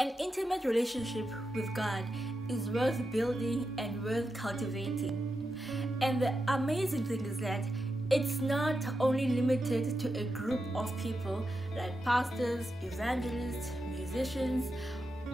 An intimate relationship with God is worth building and worth cultivating. And the amazing thing is that it's not only limited to a group of people like pastors, evangelists, musicians,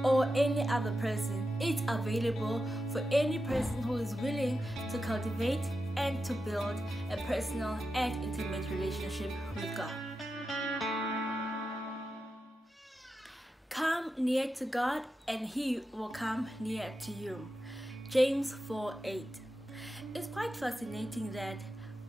or any other person. It's available for any person who is willing to cultivate and to build a personal and intimate relationship with God. Come near to God, and He will come near to you. James 4 8. It's quite fascinating that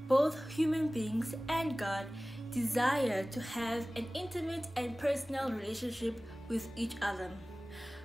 both human beings and God desire to have an intimate and personal relationship with each other.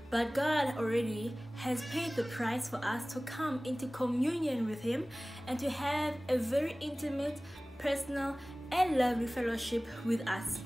But God already has paid the price for us to come into communion with Him and to have a very intimate, personal, and lovely fellowship with us.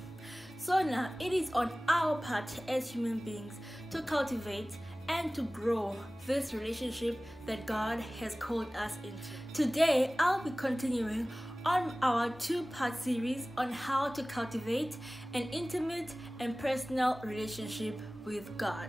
So now it is on our part as human beings to cultivate and to grow this relationship that God has called us into. Today, I'll be continuing on our two part series on how to cultivate an intimate and personal relationship with God.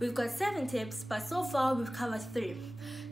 We've got seven tips, but so far we've covered three.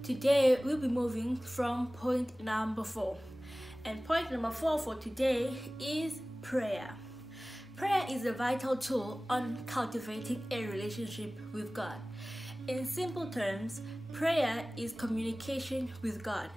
Today, we'll be moving from point number four. And point number four for today is prayer. Prayer is a vital tool on cultivating a relationship with God. In simple terms, prayer is communication with God.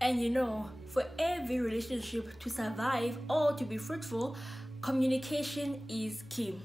And you know, for every relationship to survive or to be fruitful, communication is key.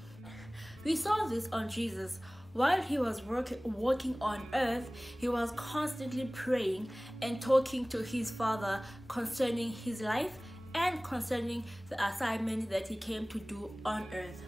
We saw this on Jesus. While he was work, walking on earth, he was constantly praying and talking to his Father concerning his life and concerning the assignment that he came to do on earth.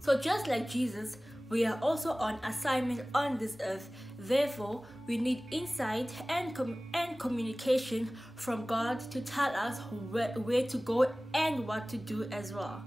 So, just like Jesus, we are also on assignment on this earth. Therefore, we need insight and, com- and communication from God to tell us where, where to go and what to do as well.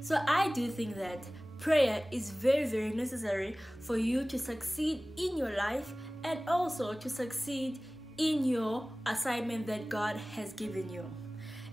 So, I do think that prayer is very, very necessary for you to succeed in your life and also to succeed in your assignment that God has given you.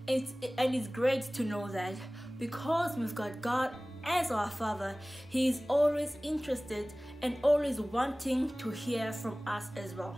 It's, and it's great to know that because we've got God as our Father, He is always interested and always wanting to hear from us as well.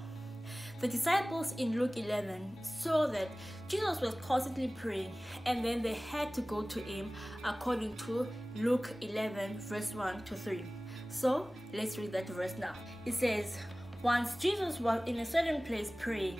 The disciples in Luke 11 saw that Jesus was constantly praying and then they had to go to Him according to Luke 11, verse 1 to 3. So let's read that verse now. It says, Once Jesus was in a certain place praying,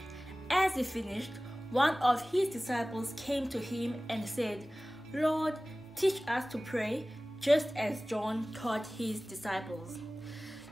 as he finished, one of his disciples came to him and said, Lord, teach us to pray, just as John taught his disciples.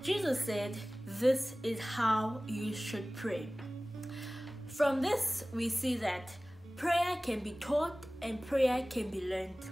Jesus said, This is how you should pray. From this, we see that prayer can be taught and prayer can be learned.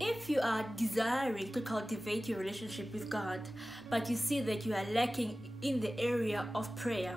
If you are desiring to cultivate your relationship with God, but you see that you are lacking in the area of prayer,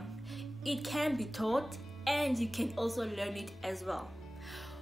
it can be taught and you can also learn it as well.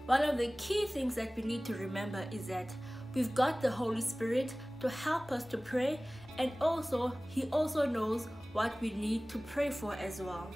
One of the key things that we need to remember is that we've got the Holy Spirit to help us to pray, and also, He also knows what we need to pray for as well.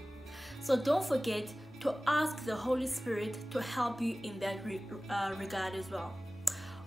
So don't forget to ask the Holy Spirit to help you in that re- uh, regard as well.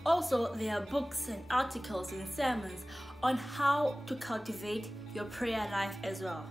Also, there are books and articles and sermons on how to cultivate your prayer life as well.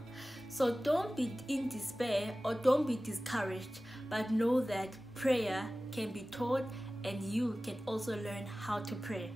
So don't be in despair or don't be discouraged, but know that prayer can be taught and you can also learn how to pray.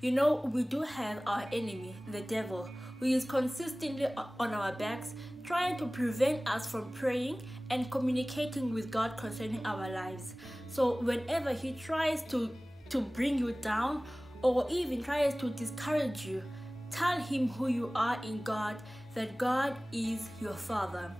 You know, we do have our enemy, the devil, who is consistently on our backs, trying to prevent us from praying and communicating with God concerning our lives. So, whenever he tries to, to bring you down or even tries to discourage you, tell him who you are in God that God is your Father.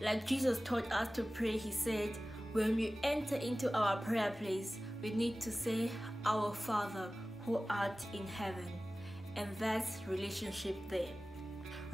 Like Jesus taught us to pray, He said, when we enter into our prayer place, we need to say, Our Father who art in heaven. And that's relationship there.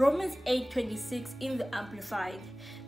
Romans 8:26 in the amplified.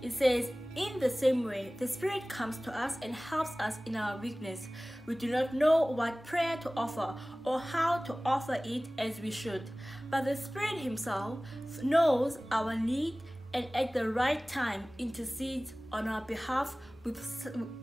It says, "In the same way, the Spirit comes to us and helps us in our weakness. We do not know what prayer to offer or how to offer it as we should, but the Spirit himself knows our need and at the right time intercedes on our behalf with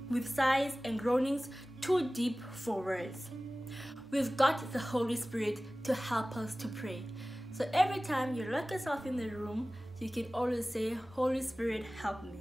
with sighs and groanings too deep for words." We've got the Holy Spirit to help us to pray. So every time you lock yourself in the room, you can always say, Holy Spirit, help me.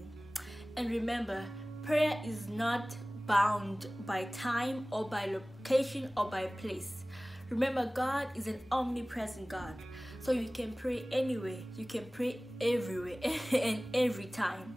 And remember, prayer is not bound by time or by location or by place. Remember, God is an omnipresent God. So you can pray anywhere, you can pray everywhere and every time.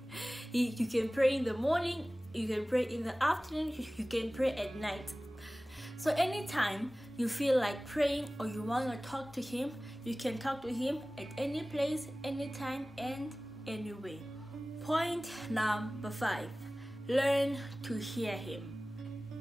You can pray in the morning, you can pray in the afternoon, you can pray at night. So anytime you feel like praying or you want to talk to Him, you can talk to Him at any place, anytime, and anyway. Point number five learn to hear Him.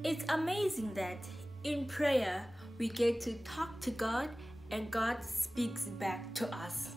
It's amazing that in prayer we get to talk to God and God speaks back to us.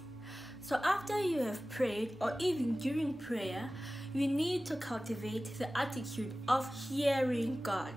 So after you have prayed, or even during prayer, you need to cultivate the attitude of hearing God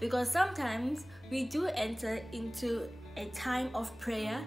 because sometimes we do enter into a time of prayer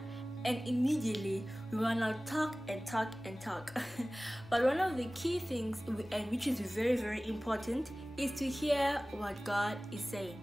and immediately we want to talk and talk and talk. but one of the key things, and which is very, very important, is to hear what God is saying.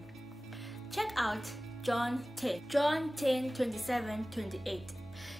Check out John 10. John 10 27 28.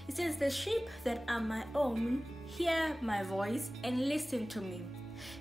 It says, The sheep that are my own hear my voice and listen to me.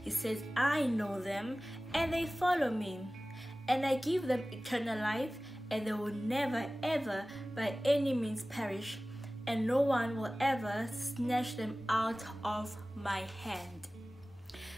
He says, I know them and they follow me and I give them eternal life, and they will never ever by any means perish, and no one will ever snatch them out of my hand.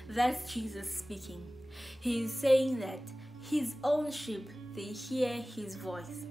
That's Jesus speaking. He is saying that his own sheep they hear his voice.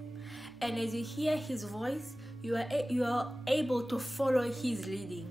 And as you hear his voice, you are, you are able to follow his leading.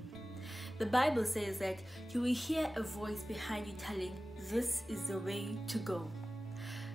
The Bible says that you will hear a voice behind you telling, This is the way to go.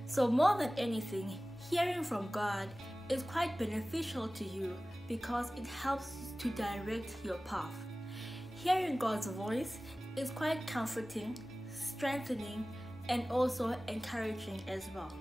So, more than anything, hearing from God is quite beneficial to you because it helps to direct your path. Hearing God's voice is quite comforting, strengthening, and also encouraging as well.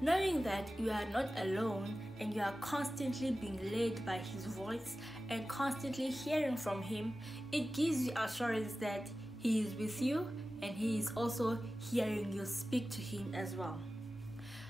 Knowing that you are not alone and you are constantly being led by His voice and constantly hearing from Him, it gives you assurance that He is with you and He is also hearing you speak to Him as well.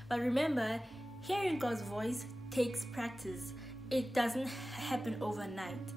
But remember, hearing God's voice takes practice, it doesn't happen overnight.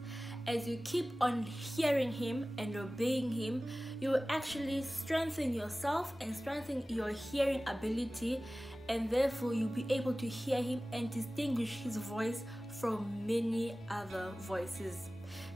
As you keep on hearing Him and obeying Him, you actually strengthen yourself and strengthen your hearing ability, and therefore you'll be able to hear Him and distinguish His voice from many other voices.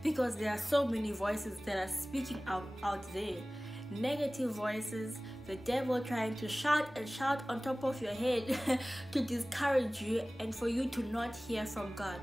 Because there are so many voices that are speaking out, out there negative voices, the devil trying to shout and shout on top of your head to discourage you and for you to not hear from God.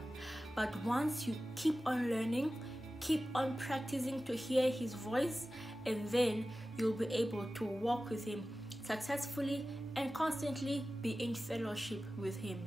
But once you keep on learning, keep on practicing to hear His voice, and then you'll be able to walk with Him successfully and constantly be in fellowship with Him.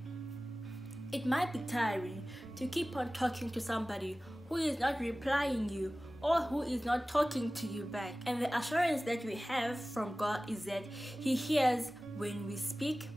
It might be tiring to keep on talking to somebody who is not replying you or who is not talking to you back. And the assurance that we have from God is that He hears when we speak.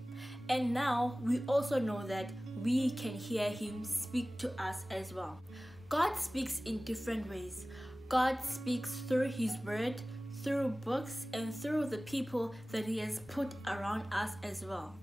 And now we also know that we can hear Him speak to us as well. God speaks in different ways. God speaks through His Word, through books, and through the people that He has put around us as well.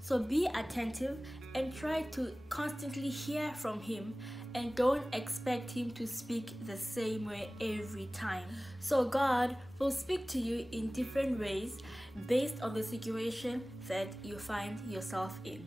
So be attentive and try to constantly hear from Him and don't expect Him to speak the same way every time. So, God will speak to you in different ways based on the situation that you find yourself in.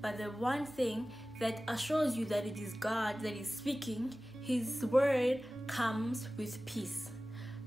But the one thing that assures you that it is God that is speaking, His word comes with peace.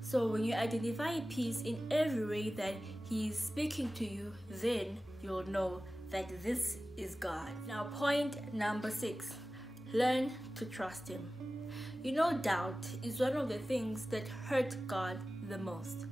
So, when you identify peace in every way that He is speaking to you, then you'll know that this is God. Now, point number six learn to trust Him. You know, doubt is one of the things that hurt God the most.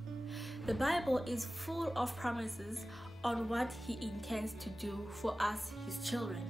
The Bible is full of promises on what He intends to do for us, His children.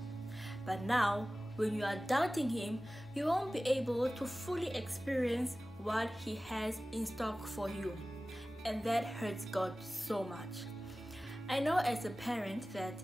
But now, when you are doubting Him, you won't be able to fully experience what He has in stock for you. And that hurts God so much. I know as a parent that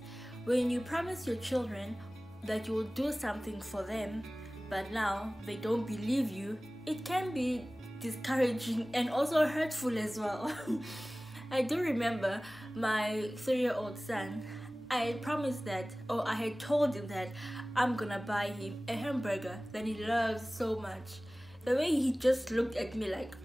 when you promise your children that you will do something for them, but now they don't believe you, it can be discouraging and also hurtful as well. I do remember my three year old son. I promised that, or I had told him that I'm gonna buy him a hamburger that he loves so much. The way he just looked at me like,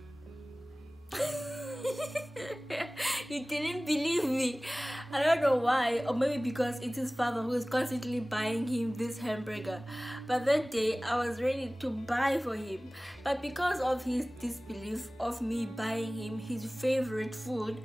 he didn't believe me. I don't know why, or maybe because it's his father who is constantly buying him this hamburger. But that day I was ready to buy for him. But because of his disbelief of me buying him his favorite food,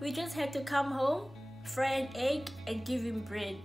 we just had to come home, fry an egg, and give him bread.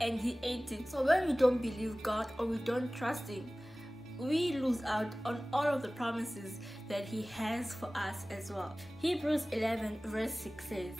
And he ate it. So when we don't believe God or we don't trust Him, we lose out on all of the promises that He has for us as well. Hebrews 11, verse 6 says,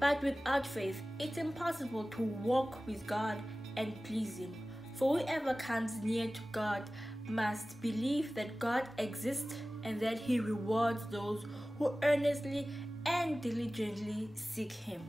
But without faith, it's impossible to walk with God and please Him. For whoever comes near to God must believe that God exists and that He rewards those who earnestly and diligently seek Him.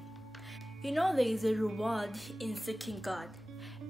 You know, there is a reward in seeking God,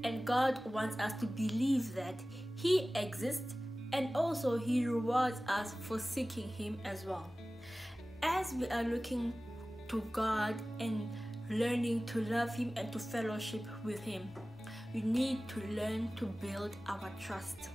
and God wants us to believe that He exists and also He rewards us for seeking Him as well. As we are looking to God and learning to love Him and to fellowship with Him, we need to learn to build our trust.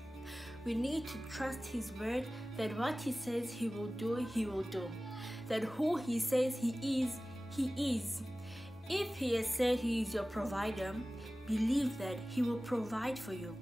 We need to trust His word that what He says He will do, He will do. That who He says He is, He is. If He has said He is your provider, believe that He will provide for you.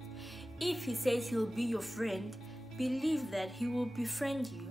If He says He'll be your friend, believe that He will befriend you.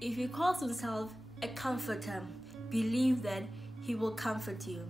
If He calls Himself a comforter, believe that He will comfort you.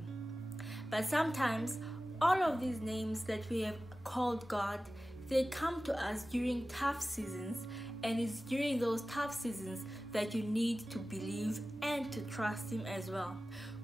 But sometimes, all of these names that we have called God, they come to us during tough seasons, and it's during those tough seasons that you need to believe and to trust Him as well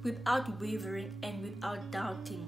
without wavering and without doubting.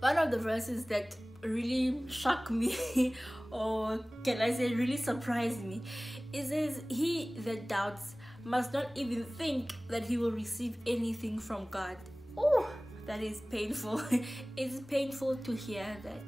One of the verses that really shocked me, or can I say really surprised me, it says, He that doubts must not even think that he will receive anything from God. Oh, that is painful. it's painful to hear that.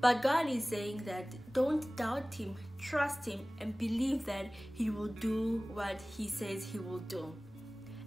But God is saying that don't doubt Him, trust Him, and believe that He will do what He says He will do.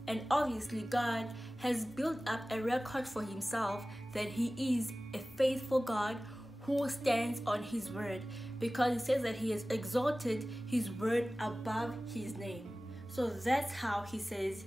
And obviously, God has built up a record for himself that he is a faithful God who stands on his word because he says that he has exalted his word above his name. So that's how he says,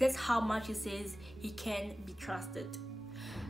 that's how much he says he can be trusted.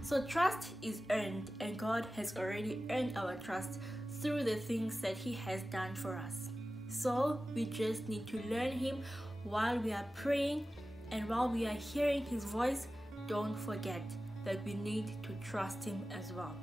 So trust is earned, and God has already earned our trust through the things that he has done for us. So we just need to learn him while we are praying and while we are hearing His voice, don't forget that we need to trust Him as well.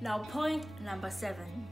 Now, point number seven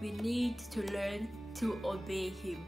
we need to learn to obey Him.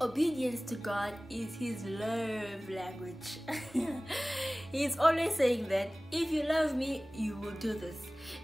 Obedience to God is His love language. He's always saying that if you love me, you will do this.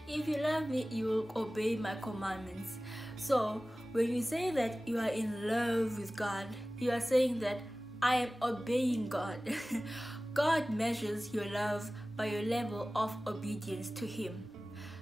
If you love me, you will obey my commandments. So, when you say that you are in love with God, you are saying that I am obeying God. God measures your love by your level of obedience to Him.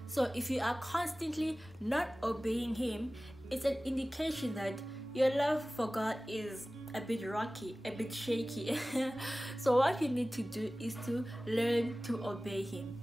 So if you are constantly not obeying Him, it's an indication that your love for God is a bit rocky, a bit shaky. so what you need to do is to learn to obey Him.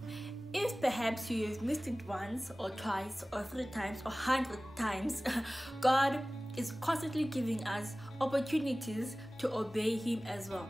If perhaps you have missed it once or twice or three times or hundred times, God is constantly giving us opportunities to obey Him as well.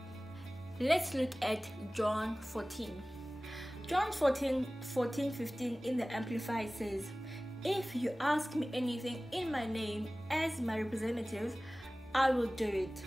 Let's look at John 14. John 14, 14 15 in the Amplified says, If you ask me anything in my name as my representative, I will do it.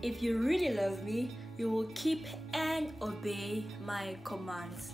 If you really love me, you will keep and obey my commands.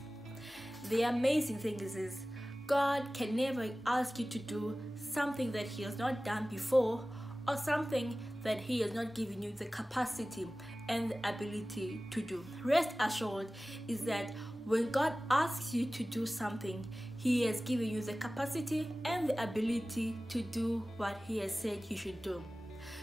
The amazing thing is, is God can never ask you to do something that He has not done before or something that He has not given you the capacity and the ability to do. Rest assured is that when God asks you to do something, He has given you the capacity and the ability to do what He has said you should do.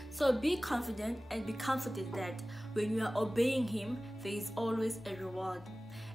So be confident and be confident that when you are obeying Him, there is always a reward.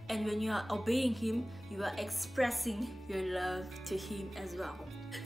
And when you are obeying Him, you are expressing your love to Him as well.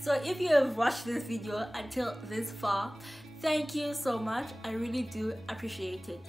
So if you have watched this video until this far, thank you so much. I really do appreciate it.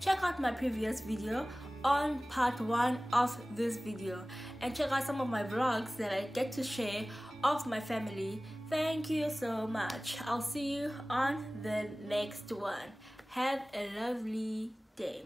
Check out my previous video on part one of this video and check out some of my vlogs that I get to share of my family. Thank you so much. I'll see you on the next one. Have a lovely day.